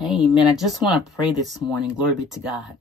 Amen. I just want to pray this morning. Glory be to God.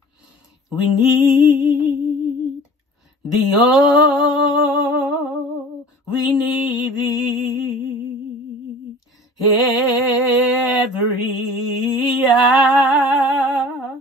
We need the oh, we need thee every hour.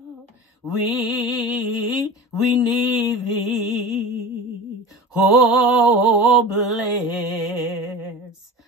We, we need thee, oh, bless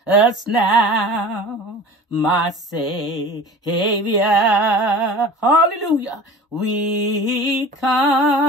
us now my Savior. Hallelujah. We come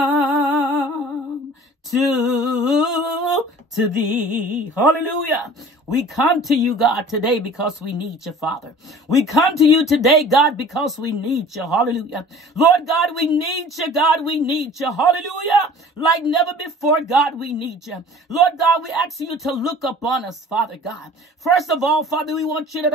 to, to thee. Hallelujah. We come to you, God, today because we need you, Father. We come to you today, God, because we need you. Hallelujah. Lord God, we need you, God. We need you. Hallelujah. Like never before, God, we need you. Lord God, we ask you to look upon us, Father God. First of all, Father, we want you to,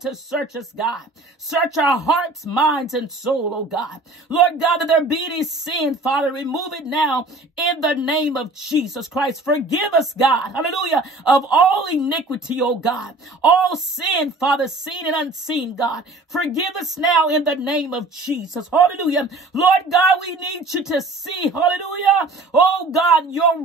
to search us, God. Search our hearts, minds, and soul, oh God. Lord God, that there be any sin, Father, remove it now in the name of Jesus Christ. Forgive us, God. Hallelujah. Of all iniquity, oh God, all sin, Father, seen and unseen, God. Forgive us now in the name of Jesus. Hallelujah. Lord God, we need you to see, hallelujah. Oh God, your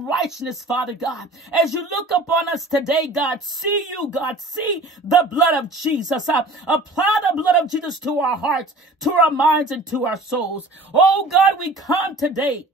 righteousness, Father God. As you look upon us today, God, see you, God, see the blood of Jesus. Uh, apply the blood of Jesus to our hearts, to our minds, and to our souls. Oh God, we come today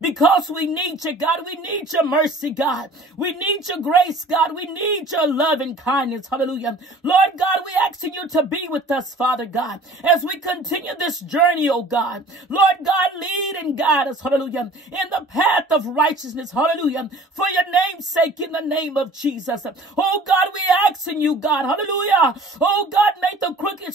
because we need you, God. We need your mercy, God. We need your grace, God. We need your love and kindness. Hallelujah. Lord God, we asking you to be with us, Father God, as we continue this journey, oh God. Lord God, lead and guide us, hallelujah, in the path of righteousness, hallelujah, for your name's sake, in the name of Jesus. Oh God, we asking you, God, hallelujah. Oh God, make the crooked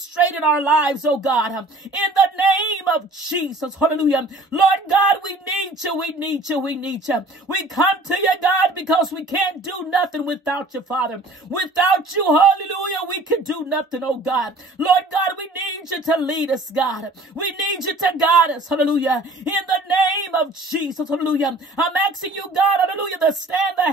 straight in our lives, oh God, in the name of Jesus, hallelujah. Lord God, we need need you. We need you. We need you. We come to you, God, because we can't do nothing without you, Father. Without you, hallelujah, we can do nothing, oh God. Lord God, we need you to lead us, God. We need you to guide us, hallelujah. In the name of Jesus, hallelujah. I'm asking you, God, hallelujah, to stand the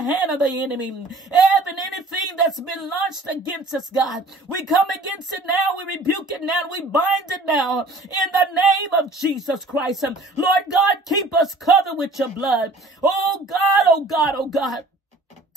hand of the enemy. Even anything that's been launched against us, God, we come against it now. We rebuke it now. We bind it now. In the name of Jesus Christ. Lord God, keep us covered with your blood. Oh God, oh God, oh God.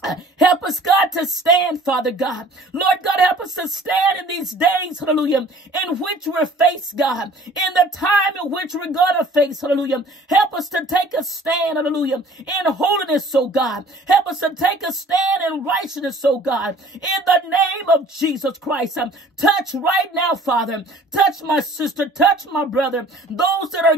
Help us, God, to stand, Father God. Lord God, help us to stand in these days, hallelujah, in which we're faced, God, in the time in which we're going to face, hallelujah. Help us to take a stand, hallelujah, in holiness, oh God. Help us to take a stand in righteousness, oh God, in the name of Jesus Christ. Um, touch right now, Father. Touch my sister, touch my brother, those that are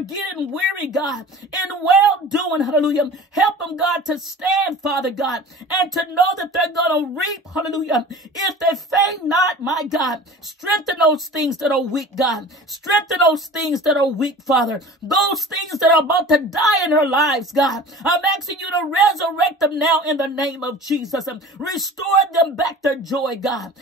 getting weary, God, in well doing, hallelujah. Help them, God, to stand, Father God, and to know that they're going to reap, hallelujah. If they faint not, my God, strengthen those things that are weak, God. Strengthen those things that are weak, Father. Those things that are about to die in their lives, God. I'm asking you to resurrect them now in the name of Jesus and restore them back their joy, God.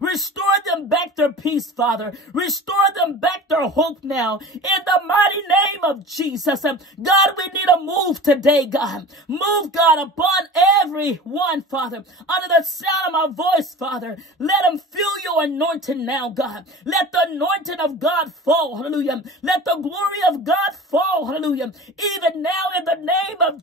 Restore them back their peace, Father. Restore them back their hope now in the mighty name of Jesus. God, we need a move today, God. Move, God, upon everyone, Father. Father, under the sound of my voice, Father. Let them feel your anointing now, God. Let the anointing of God fall, hallelujah. Let the glory of God fall, hallelujah. Even now in the name of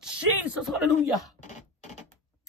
Jesus, hallelujah.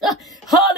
Hallelujah,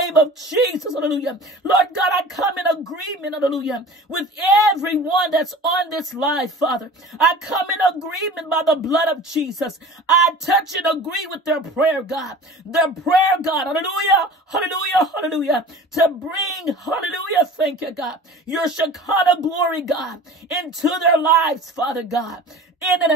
name of Jesus. Hallelujah. Lord God, I come in agreement, hallelujah, with everyone that's on this live, Father. I come in agreement by the blood of Jesus. I touch and agree with their prayer, God. Their prayer, God. Hallelujah. Hallelujah. Hallelujah. To bring, hallelujah, thank you, God, your Shekinah glory, God, into their lives, Father God. In the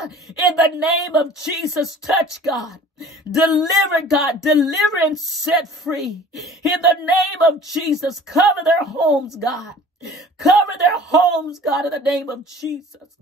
in the name of Jesus, touch God. Deliver God. Deliver and set free. In the name of Jesus, cover their homes, God. Cover their homes, God, in the name of Jesus.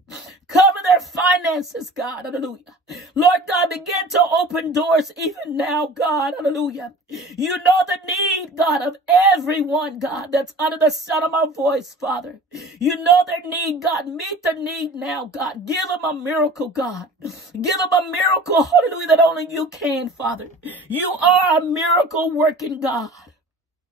Cover their finances, God. Hallelujah. Lord God, begin to open doors even now, God. Hallelujah. You know the need, God, of everyone, God, that's under the sound of my voice, Father. You know their need, God. Meet the need now, God. Give them a miracle, God. Give them a miracle, hallelujah, that only you can, Father. You are a miracle working God.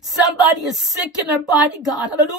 Somebody is sick in their body, God. Hallelujah.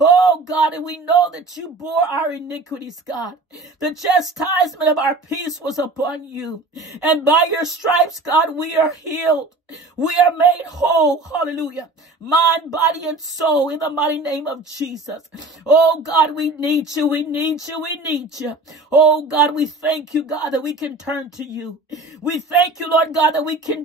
Oh, God, and we know that you bore our iniquities, God. The chastisement of our peace was upon you. And by your stripes, God, we are healed. We are made whole. Hallelujah. Mind, body, and soul in the mighty name of Jesus. Oh God, we need you. We need you. We need you. Oh God, we thank you, God, that we can turn to you. We thank you, Lord God, that we can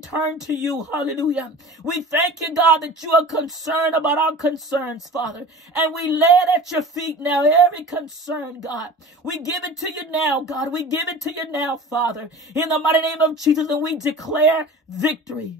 turn to you. Hallelujah. We thank you, God, that you are concerned about our concerns, Father. And we lay it at your feet now, every concern, God. We give it to you now, God. We give it to you now, Father, in the mighty name of Jesus, and we declare victory.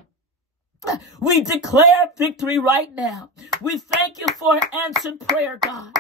We declare victory right now. We thank you for answered prayer, God.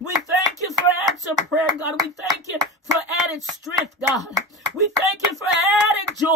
We thank you for answered prayer, God. We thank you for added strength, God. We thank you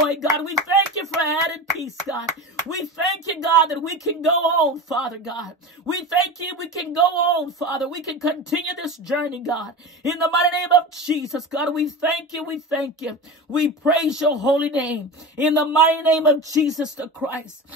joy, God. We thank you for added peace, God. We thank you, God, that we can go on, Father God. We thank you we can go on, Father. We can continue this journey, God. In the mighty name of Jesus, God, we thank you. We thank you. We praise your holy name. In the mighty name of Jesus the Christ.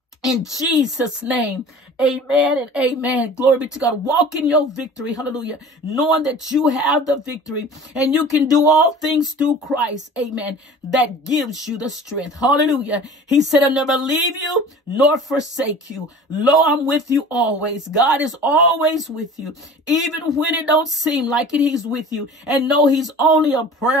In Jesus' name, amen and amen. Glory be to God. Walk in your victory. Hallelujah. Knowing that you have the victory and you can do all things through Christ. Amen. That gives you the strength. Hallelujah. He said, I'll never leave you nor forsake you. Lo, I'm with you always. God is always with you. Even when it don't seem like it, he's with you. And know he's only a prayer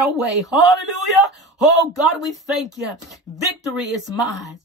away. Hallelujah. Oh God, we thank you. Victory is mine.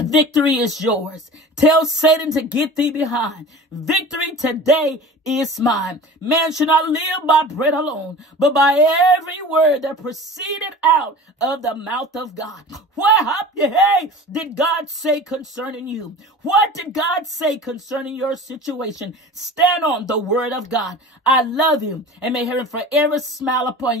Victory is yours. Tell Satan to get thee behind. Victory today is mine. Man should not live by bread alone, but by every word that proceeded out of the mouth of God. What hey, did God say concerning you? What did God say concerning your situation? Stand on the word of God. I love you, and may heaven forever smile upon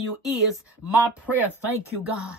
you is my prayer. Thank you, God.